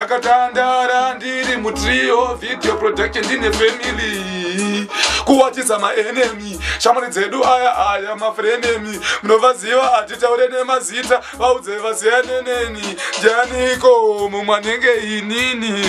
akatandara ndiri mutrio video production ndine family. Kuwatisa maenemy. Shamwari dzedu aya aya mafrenemy. Munovaziva hatitaure nemazita vaudze vasiyaneneni ndianiko mumwe anenge inini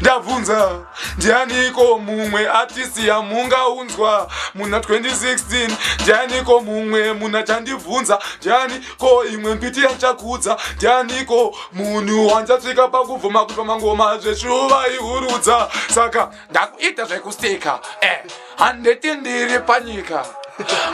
ndabvunza ndianiko mumwe atisiya mungaunzwa muna 2016 ndianiko mumwe muna chandibvunza ndianiko imwe mbiti yachakudza? Ndianiko munhu wanchasvika pakubvuma kupa mangoma zveshuva ihurudza? Saka ndakuita zvekustika eh, handeti ndiri panyika.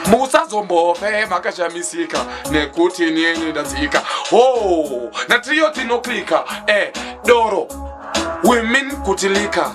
Musazombofe makashamisika nekuti nini ndadzika ho natiriyo tinoklika eh, doro women kutilika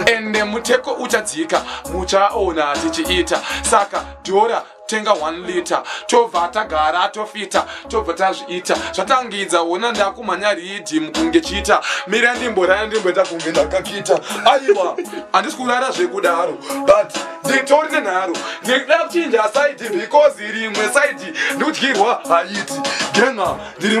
ende muteko uchadzika muchaona tichiita. Saka dhora tenga 1 lita tobva tagara tofita tobva tazviita. Zvatangidza ona ndakumhanya ridhimu kunge chita mira ndimboraya ndimboita kunge ndakakita aiwa handisi kurara zvekudaro but nditori nenharo ndikuda kuchinja saidi because rimwe saidi ndikudyirwa haiti. Genga ndiri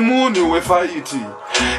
munhu wefaiti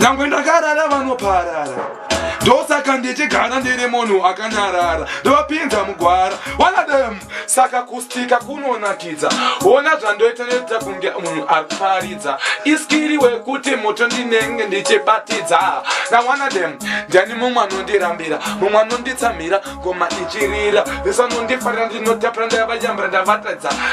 nyangwe ndakarara vanoparara ndosaka ndichigara ndiri munhu akanyarara ndovapinza mugwara. Wanadem saka kustika kunonakidza. Ona zvandoita ndoita kunge munhu ari kuparidza iskiri wekuti moto ndinenge ndichibatidza. Nawanadem ndiani mumwe anondirambira? Mumwe anonditsamhira ngoma ichirira. Vese anondifarira ndinotapira ndaivanyambira ndavatadza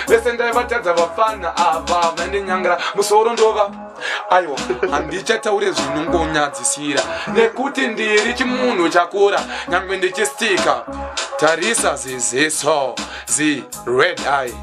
vese ndaivatadza vafana ava vandinyangara musoro ndova aiwa handichataure zvinongonyadzisira nekuti ndiri chimunhu chakura nyangwe ndichistika. Tarisa ziziso zired eye.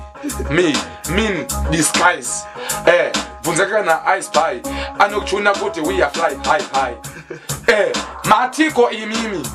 Me mean disguise. Eh bvunza kana ispy anokuchuna kuti we are fly high high. Eh matiko imimi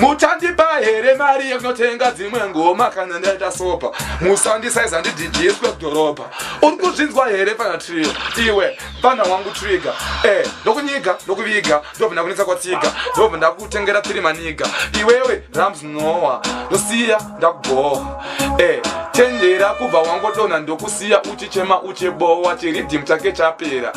muchandipa here mari yekunotenga dzimwe ngoma kana ndaita sopa? Musandisaiza ndidijiswe kudhorobha uri kuzvinzwa here pana trio? Iwe pana wangu triga eh, ndokunyiga ndokuviga ndobva ndakunetsa kwatsiga ndobva ndakutengera pirimaniga iwewe rams noa ndosiya ndakugoha eh, tendera kubva wangodonha ndokusiya uchichema uchibowa chiridhimu chake chapera.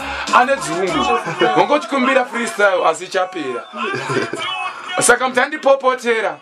Ane dzungu wangochikumbira freestyle asi chapera saka mutandipopotera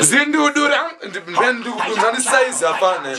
zindudura ndandisaiza pane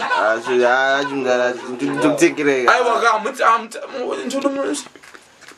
ndikutekereka aiwa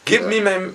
give me my